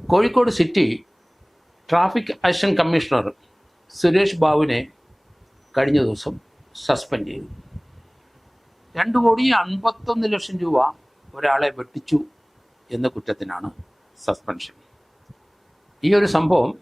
Kozhikode city traffic action commissioner Suresh ബാബുവിനെ കഴിഞ്ഞ ദിവസം സസ്പെൻഡ് ചെയ്തു. രണ്ട് കോടി അൻപത്തൊന്ന് ലക്ഷം രൂപ ഒരാളെ വെട്ടിച്ചു എന്ന കുറ്റത്തിനാണ് സസ്പെൻഷൻ. ഈ ഒരു സംഭവം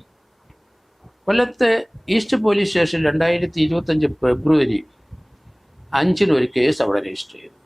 കൊല്ലത്തെ ഈസ്റ്റ് പോലീസ് സ്റ്റേഷൻ രണ്ടായിരത്തി ഇരുപത്തഞ്ച് ഫെബ്രുവരി അഞ്ചിന് ഒരു കേസ് അവിടെ രജിസ്റ്റർ ചെയ്തു.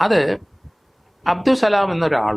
അത് അബ്ദുൽ സലാം എന്നൊരാൾ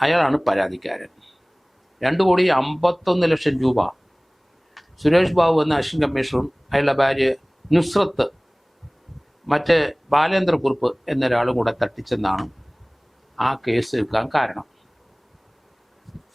അയാളാണ് പരാതിക്കാരൻ. രണ്ട് കോടി അമ്പത്തൊന്ന് ലക്ഷം രൂപ. സുരേഷ് ബാബു എന്ന അസിസ്റ്റന്റ് കമ്മീഷണറും അയാളുടെ ഭാര്യ നുസ്രത്ത് മറ്റേ ബാലേന്ദ്രക്കുറുപ്പ് എന്നൊരാളും കൂടെ തട്ടിച്ചെന്നാണ് ആ കേസ് എടുക്കാൻ കാരണം.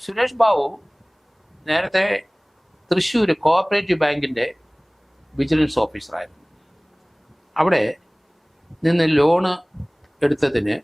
സുരേഷ് ബാബു നേരത്തെ തൃശ്ശൂർ കോഓപ്പറേറ്റീവ് ബാങ്കിന്റെ വിജിലൻസ് ഓഫീസറായിരുന്നു. അവിടെ നിന്ന് ലോണ് എടുത്തതിന്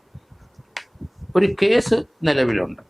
ഒരു കേസ് നിലവിലുണ്ട്.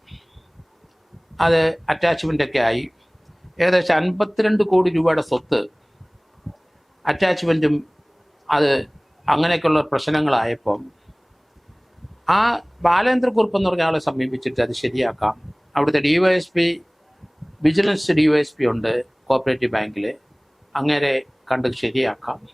അത് അറ്റാച്ച്മെന്റൊക്കെ ആയി. ഏകദേശം അൻപത്തിരണ്ട് കോടി രൂപയുടെ സ്വത്ത് അറ്റാച്ച്മെന്റും അത് അങ്ങനെയൊക്കെയുള്ള പ്രശ്നങ്ങളായപ്പം ആ ബാലേന്ദ്രകുറുപ്പ് എന്ന് പറഞ്ഞ ആളെ സമീപിച്ചിട്ട് അത് ശരിയാക്കാം. അവിടുത്തെ D Y S P vigilance D Y S P ഉണ്ട് കോപ്പറേറ്റീവ് ബാങ്കിൽ അങ്ങനെ കണ്ട് ശരിയാക്കാം.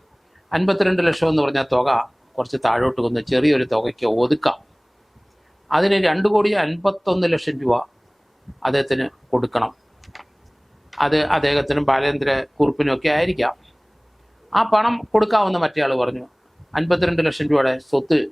അൻപത്തിരണ്ട് ലക്ഷം എന്ന് പറഞ്ഞ തുക കുറച്ച് താഴോട്ട് വന്ന് ചെറിയൊരു തുകയ്ക്ക് ഒതുക്കാം. അതിന് രണ്ട് കോടി അൻപത്തൊന്ന് ലക്ഷം രൂപ അദ്ദേഹത്തിന് കൊടുക്കണം. അത് അദ്ദേഹത്തിനും ബാലേന്ദ്ര കുറിപ്പിനുമൊക്കെ ആയിരിക്കാം. ആ പണം കൊടുക്കാമെന്ന് മറ്റേ ആൾ പറഞ്ഞു. അൻപത്തിരണ്ട് ലക്ഷം രൂപയുടെ സ്വത്ത്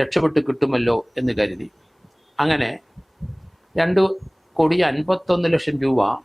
രക്ഷപ്പെട്ട് കിട്ടുമല്ലോ എന്ന് കരുതി. അങ്ങനെ രണ്ട് കോടി അൻപത്തൊന്ന് ലക്ഷം രൂപ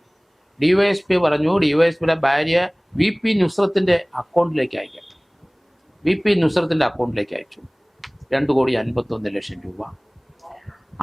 ഡി വൈ എസ് പി പറഞ്ഞു. ഡി വൈ എസ് പിയുടെ ഭാര്യ വി പി നുസ്രത്തിന്റെ അക്കൗണ്ടിലേക്ക് അയക്കാം. വി പി നുസ്രത്തിന്റെ അക്കൗണ്ടിലേക്ക് അയച്ചു. രണ്ട് കോടി അൻപത്തൊന്ന് ലക്ഷം രൂപ.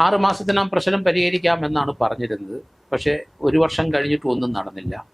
ആറ് മാസത്തിനകം പ്രശ്നം പരിഹരിക്കാമെന്നാണ് പറഞ്ഞിരുന്നത്. പക്ഷേ ഒരു വർഷം കഴിഞ്ഞിട്ട് ഒന്നും നടന്നില്ല.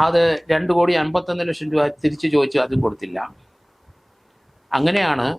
അത് രണ്ട് കോടി അൻപത്തൊന്ന് ലക്ഷം രൂപ തിരിച്ചു ചോദിച്ചു അതും കൊടുത്തില്ല. അങ്ങനെയാണ്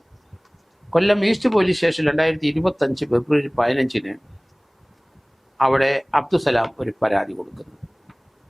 കൊല്ലം ഈസ്റ്റ് പോലീസ് സ്റ്റേഷൻ രണ്ടായിരത്തി ഇരുപത്തഞ്ച് ഫെബ്രുവരി പതിനഞ്ചിന് അവിടെ അബ്ദുസലാം ഒരു പരാതി കൊടുക്കുന്നു.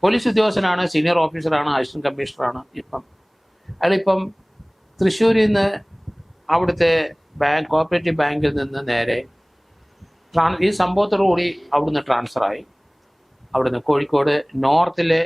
പോലീസ് ഉദ്യോഗസ്ഥനാണ് സീനിയർ ഓഫീസറാണ് അസിസ്റ്റന്റ് കമ്മീഷണറാണ്. ഇപ്പം അയാളിപ്പം തൃശ്ശൂരിൽ നിന്ന് അവിടുത്തെ ബാങ്ക് കോപ്പറേറ്റീവ് ബാങ്കിൽ നിന്ന് നേരെ ഈ സംഭവത്തോടുകൂടി അവിടുന്ന് ട്രാൻസ്ഫറായി അവിടുന്ന് കോഴിക്കോട് നോർത്തിലെ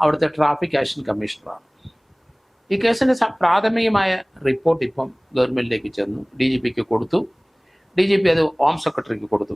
അവിടുത്തെ ട്രാഫിക് ആക്ഷൻ കമ്മീഷണറാണ് ഈ കേസിന്റെ പ്രാഥമികമായ റിപ്പോർട്ട് ഇപ്പം ഗവൺമെന്റിലേക്ക് ചെന്നു. ഡി ജി പിക്ക് കൊടുത്തു. ഡി ജി പി അത് ഹോം സെക്രട്ടറിക്ക് കൊടുത്തു.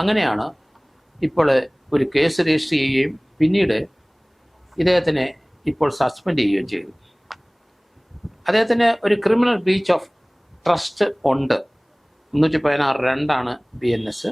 അങ്ങനെയാണ് ഇപ്പോൾ ഒരു കേസ് രജിസ്റ്റർ ചെയ്യുകയും പിന്നീട് ഇദ്ദേഹത്തിനെ ഇപ്പോൾ സസ്പെൻഡ് ചെയ്യുകയും ചെയ്തു. അദ്ദേഹത്തിന് ഒരു ക്രിമിനൽ ബ്രീച്ച് ഓഫ് ട്രസ്റ്റ് ഉണ്ട്. മുന്നൂറ്റി പതിനാറ് രണ്ടാണ് ബി എൻ എസ്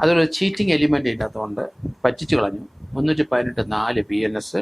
അതൊരു ചീറ്റിംഗ് എലിമെന്റ് ഇല്ലാത്തതുകൊണ്ട് പറ്റിച്ചു കളഞ്ഞു. മുന്നൂറ്റി പതിനെട്ട് നാല് ബി എൻ എസ്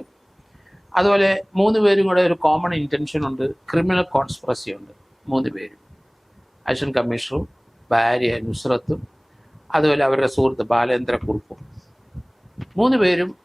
അതുപോലെ മൂന്ന് പേരും കൂടെ ഒരു കോമൺ ഇന്റൻഷൻ ഉണ്ട്. ക്രിമിനൽ കോൺസ്പിറസി ഉണ്ട്. മൂന്ന് പേരും. അഷൻ കമ്മീഷണറും ഭാര്യ നുസ്രത്തും അതുപോലെ അവരുടെ സുഹൃത്ത് ബാലേന്ദ്ര കുറുപ്പും. മൂന്ന് പേരും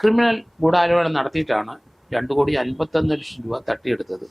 ക്രിമിനൽ ഗൂഢാലോചന നടത്തിയിട്ടാണ് രണ്ട് കോടി അൻപത്തൊന്ന് ലക്ഷം രൂപ തട്ടിയെടുത്തത്.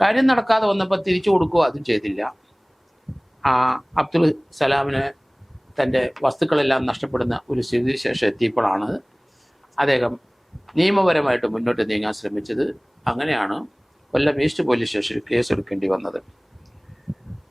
കാര്യം നടക്കാതെ വന്നപ്പോൾ തിരിച്ചു കൊടുക്കുകയോ അതും ചെയ്തില്ല. അബ്ദുൽ സലാമിന് തന്റെ വസ്തുക്കളെല്ലാം നഷ്ടപ്പെടുന്ന ഒരു സ്ഥിതിശേഷം എത്തിയപ്പോഴാണ് അദ്ദേഹം നിയമപരമായിട്ട് മുന്നോട്ട് നീങ്ങാൻ ശ്രമിച്ചത്. അങ്ങനെയാണ് കൊല്ലം ഈസ്റ്റ് പോലീസ് സ്റ്റേഷനിൽ കേസ് എടുക്കേണ്ടി വന്നത്.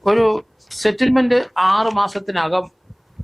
ഒരു സെറ്റിൽമെന്റ് ആറ് മാസത്തിനകം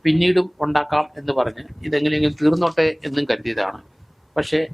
പിന്നീടും ഉണ്ടാക്കാം എന്ന് പറഞ്ഞ് ഇതെങ്ങനെയെങ്കിലും തീർന്നോട്ടെ എന്നും കരുതിയതാണ്. പക്ഷേ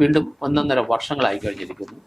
വീണ്ടും ഒന്നൊന്നര വർഷങ്ങളായി കഴിഞ്ഞിരിക്കുന്നു.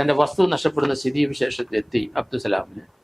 തന്റെ വസ്തു നഷ്ടപ്പെടുന്ന സ്ഥിതി വിശേഷത്തിലെത്തി അബ്ദുസലാമിന്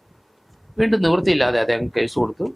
വീണ്ടും നിവൃത്തിയില്ലാതെ അദ്ദേഹം കേസ് കൊടുത്തു.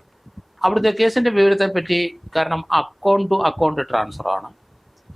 അവിടുത്തെ കേസിന്റെ വിവരത്തെപ്പറ്റി കാരണം അക്കൗണ്ട് ടു അക്കൗണ്ട് ട്രാൻസ്ഫറാണ്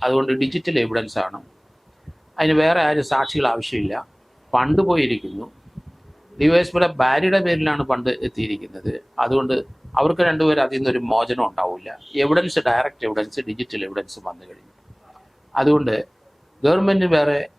അതുകൊണ്ട് ഡിജിറ്റൽ എവിഡൻസ് ആണ്. അതിന് വേറെ ആരും സാക്ഷികൾ ആവശ്യമില്ല. പണ്ട് പോയിരിക്കുന്നു. ഡിവൈഎസ്പിയുടെ ഭാര്യയുടെ പേരിലാണ് പണ്ട് എത്തിയിരിക്കുന്നത്. അതുകൊണ്ട് അവർക്ക് രണ്ടുപേരും അതിൽ നിന്നൊരു മോചനം ഉണ്ടാവില്ല. Evidence direct evidence digital evidence വന്നു കഴിഞ്ഞു. അതുകൊണ്ട് ഗവൺമെന്റ് വേറെ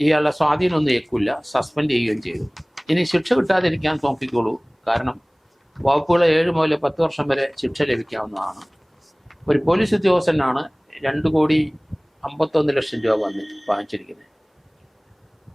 ഇയാളുടെ സ്വാധീനമൊന്നും ഏക്കില്ല സസ്പെൻഡ് ചെയ്യുകയും ചെയ്തു. ഇനി ശിക്ഷ കിട്ടാതിരിക്കാൻ നോക്കിക്കോളൂ. കാരണം വകുപ്പുകൾ ഏഴ് മുതൽ പത്ത് വർഷം വരെ ശിക്ഷ ലഭിക്കാവുന്നതാണ്. ഒരു പോലീസ് ഉദ്യോഗസ്ഥനാണ് രണ്ട് കോടി അമ്പത്തൊന്ന് ലക്ഷം രൂപ വന്ന് വാങ്ങിച്ചിരിക്കുന്നത്.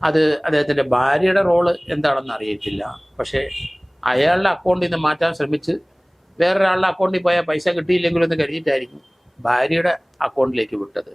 അത് അദ്ദേഹത്തിന്റെ ഭാര്യയുടെ റോൾ എന്താണെന്ന് അറിയത്തില്ല. പക്ഷേ അയാളുടെ അക്കൗണ്ടിൽ നിന്ന് മാറ്റാൻ ശ്രമിച്ച് വേറൊരാളുടെ അക്കൗണ്ടിൽ പോയാൽ പൈസ കിട്ടിയില്ലെങ്കിലും എന്ന് കരുതിയിട്ടായിരിക്കും ഭാര്യയുടെ അക്കൗണ്ടിലേക്ക് വിട്ടത്.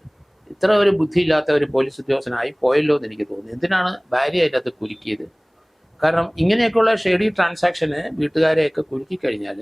ഇത്ര ഒരു ബുദ്ധിയില്ലാത്ത ഒരു പോലീസ് ഉദ്യോഗസ്ഥനായി പോയല്ലോ എന്ന് എനിക്ക് തോന്നുന്നു. എന്തിനാണ് ഭാര്യ അതിന്റെ അകത്ത് കുരുക്കിയത്? കാരണം ഇങ്ങനെയൊക്കെയുള്ള ഷെയ്ഡി ട്രാൻസാക്ഷന് വീട്ടുകാരെയൊക്കെ കുലുക്കി കഴിഞ്ഞാൽ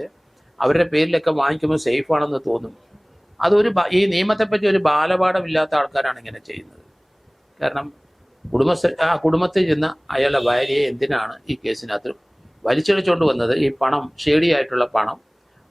അവരുടെ പേരിലൊക്കെ വാങ്ങിക്കുമ്പോൾ സേഫ് ആണെന്ന് തോന്നും. അതൊരു ഈ നിയമത്തെപ്പറ്റി ഒരു ബാലപാഠമില്ലാത്ത ആൾക്കാരാണ് ഇങ്ങനെ ചെയ്യുന്നത്. കാരണം കുടുംബ ആ കുടുംബത്തിൽ ചെന്ന അയാളുടെ ഭാര്യയെ എന്തിനാണ് ഈ കേസിനകത്ത് വലിച്ചെടിച്ചുകൊണ്ട് വന്നത്? ഈ പണം ഷേഡിയായിട്ടുള്ള പണം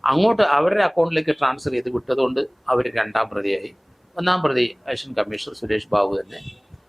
അങ്ങോട്ട് അവരുടെ അക്കൗണ്ടിലേക്ക് ട്രാൻസ്ഫർ ചെയ്ത് വിട്ടതുകൊണ്ട് അവർ രണ്ടാം പ്രതിയായി. ഒന്നാം പ്രതി അസിസ്റ്റൻ കമ്മീഷണർ സുരേഷ് ബാബു തന്നെ.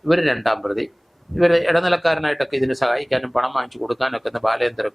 ഇവർ രണ്ടാം പ്രതി. ഇവർ ഇടനിലക്കാരനായിട്ടൊക്കെ ഇതിനെ സഹായിക്കാനും പണം വാങ്ങിച്ചു കൊടുക്കാനൊക്കെ എന്ന ബാലേന്ദ്ര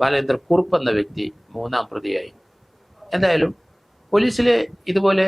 ബാലേന്ദ്ര കുറുപ്പ് എന്ന വ്യക്തി മൂന്നാം പ്രതിയായി. എന്തായാലും പോലീസിലെ ഇതുപോലെ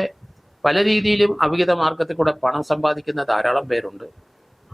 പല രീതിയിലും അവിഹിത മാർഗത്തിൽ കൂടെ പണം സമ്പാദിക്കുന്ന ധാരാളം പേരുണ്ട്.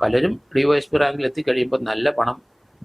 പലരും ഡിവൈഎസ്പി റാങ്കിൽ എത്തിക്കഴിയുമ്പോൾ നല്ല പണം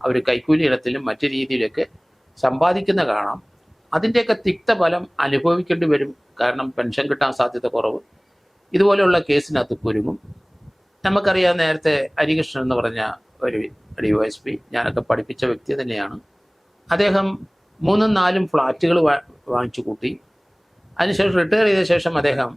അവർ കൈക്കൂലി ഇടത്തിലും മറ്റു രീതിയിലൊക്കെ സമ്പാദിക്കുന്ന കാണാം. അതിന്റെയൊക്കെ തിക്തഫലം അനുഭവിക്കേണ്ടി വരും. കാരണം പെൻഷൻ കിട്ടാൻ സാധ്യത കുറവ്. ഇതുപോലെയുള്ള കേസിനകത്ത് കുരുങ്ങും. നമുക്കറിയാം നേരത്തെ ഹരികൃഷ്ണൻ എന്ന് പറഞ്ഞ ഒരു ഡി വൈ എസ് പി ഞാനൊക്കെ പഠിപ്പിച്ച വ്യക്തി തന്നെയാണ്. അദ്ദേഹം മൂന്നും നാലും ഫ്ലാറ്റുകൾ വാങ്ങിച്ചു കൂട്ടി. അതിനുശേഷം റിട്ടയർ ചെയ്ത ശേഷം അദ്ദേഹം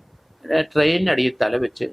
ട്രെയിനിനടിയിൽ തലവെച്ച്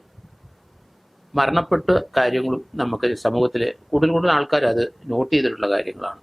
മരണപ്പെട്ട കാര്യങ്ങളും നമുക്ക് സമൂഹത്തിൽ കൂടുതൽ കൂടുതൽ ആൾക്കാർ അത് നോട്ട് ചെയ്തിട്ടുള്ള കാര്യങ്ങളാണ്.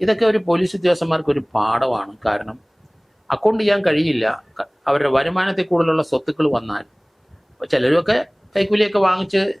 ഇതൊക്കെ ഒരു പോലീസ് ഉദ്യോഗസ്ഥന്മാർക്ക് ഒരു പാഠമാണ്. കാരണം അക്കൗണ്ട് ചെയ്യാൻ കഴിയില്ല. അവരുടെ വരുമാനത്തിൽ കൂടുതലുള്ള സ്വത്തുക്കൾ വന്നാൽ ചിലരൊക്കെ കൈക്കൂലിയൊക്കെ വാങ്ങിച്ച്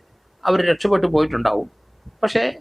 അവർ രക്ഷപ്പെട്ടു പോയിട്ടുണ്ടാവും. പക്ഷേ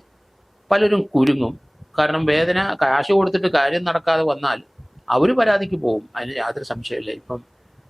പലരും കുരുങ്ങും. കാരണം വേദന കാശ് കൊടുത്തിട്ട് കാര്യം നടക്കാതെ വന്നാൽ അവർ പരാതിക്ക് പോകും അതിന് യാതൊരു സംശയമില്ല ഇപ്പം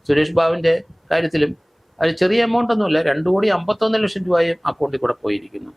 സുരേഷ് ബാബുവിന്റെ കാര്യത്തിലും അത് ചെറിയ എമൗണ്ട് ഒന്നുമില്ല. രണ്ട് കോടി അമ്പത്തൊന്ന് ലക്ഷം രൂപയും അക്കൗണ്ടിൽ കൂടെ പോയിരിക്കുന്നു.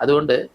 അതുകൊണ്ട്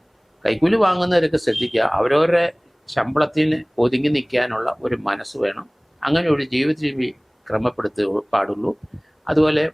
കൈക്കൂലി വാങ്ങുന്നവരൊക്കെ ശ്രദ്ധിക്കുക. അവരവരുടെ ശമ്പളത്തിന് ഒതുങ്ങി നിൽക്കാനുള്ള ഒരു മനസ്സ് വേണം. അങ്ങനെ ഒരു ജീവിത രീതി ക്രമപ്പെടുത്തുക പാടുള്ളൂ. അതുപോലെ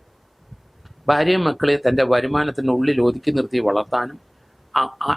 ഭാര്യയും മക്കളെ തന്റെ വരുമാനത്തിനുള്ളിൽ ഒതുക്കി നിർത്തി വളർത്താനും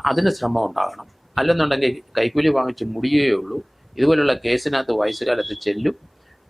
അതിന് ശ്രമം ഉണ്ടാകണം. അല്ലെന്നുണ്ടെങ്കിൽ കൈക്കൂലി വാങ്ങിച്ച് മുടിയേ ഉള്ളൂ. ഇതുപോലുള്ള കേസിനകത്ത് വയസ്സുകാലത്ത് ചെല്ലും.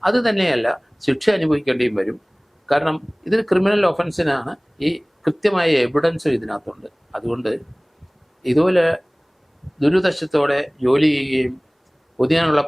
അത് തന്നെയല്ല ശിക്ഷ അനുഭവിക്കേണ്ടിയും വരും. കാരണം ഇത് ക്രിമിനൽ ഒഫൻസിനാണ് ഈ കൃത്യമായ എവിഡൻസും ഇതിനകത്തുണ്ട്. അതുകൊണ്ട് ഇതുപോലെ ദുരിതശത്തോടെ ജോലി ചെയ്യുകയും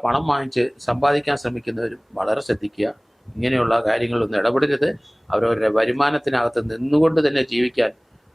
പണം വാങ്ങിച്ച് സമ്പാദിക്കാൻ ശ്രമിക്കുന്നവരും വളരെ ശ്രദ്ധിക്കുക. ഇങ്ങനെയുള്ള കാര്യങ്ങളൊന്നും ഇടപെടരുത്. അവരവരുടെ വരുമാനത്തിനകത്ത് നിന്നുകൊണ്ട് തന്നെ ജീവിക്കാൻ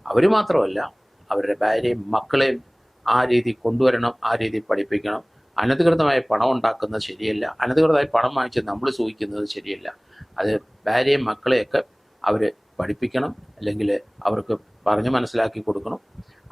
അവർ മാത്രമല്ല അവരുടെ ഭാര്യയും മക്കളെയും ആ രീതി കൊണ്ടുവരണം ആ രീതി പഠിപ്പിക്കണം. അനധികൃതമായി പണം ഉണ്ടാക്കുന്നത് ശരിയല്ല. അനധികൃതമായി പണം വാങ്ങിച്ച് നമ്മൾ സൂഹിക്കുന്നത് ശരിയല്ല. അത് ഭാര്യയും മക്കളെയൊക്കെ അവർ പഠിപ്പിക്കണം അല്ലെങ്കിൽ അവർക്ക് പറഞ്ഞ് മനസ്സിലാക്കി കൊടുക്കണം.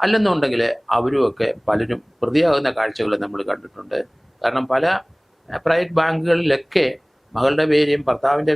അല്ലെന്നുണ്ടെങ്കിൽ അവരുമൊക്കെ പലരും പ്രതിയാകുന്ന കാഴ്ചകൾ നമ്മൾ കണ്ടിട്ടുണ്ട്. കാരണം പല പ്രൈവറ്റ് ബാങ്കുകളിലൊക്കെ മകളുടെ പേരും ഭർത്താവിന്റെ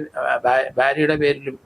ഭാര്യയുടെ പേരിലും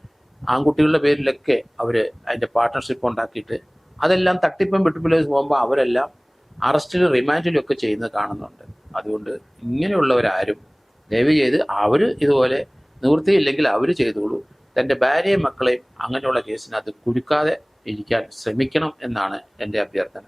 ആൺകുട്ടികളുടെ പേരിലൊക്കെ അവർ അതിന്റെ പാർട്ട്ണർഷിപ്പ് ഉണ്ടാക്കിയിട്ട് അതെല്ലാം തട്ടിപ്പും വെട്ടുപ്പിലും പോകുമ്പോൾ അവരെല്ലാം അറസ്റ്റിലും റിമാൻഡിലും ഒക്കെ ചെയ്യുന്നത് കാണുന്നുണ്ട്. അതുകൊണ്ട് ഇങ്ങനെയുള്ളവരാരും ദയവ് ചെയ്ത് അവർ ഇതുപോലെ നിവൃത്തിയില്ലെങ്കിൽ അവർ ചെയ്തോളൂ. തന്റെ ഭാര്യയും മക്കളെയും അങ്ങനെയുള്ള കേസിനകത്ത് കുരുക്കാതെ ഇരിക്കാൻ ശ്രമിക്കണം എന്നാണ് എന്റെ അഭ്യർത്ഥന.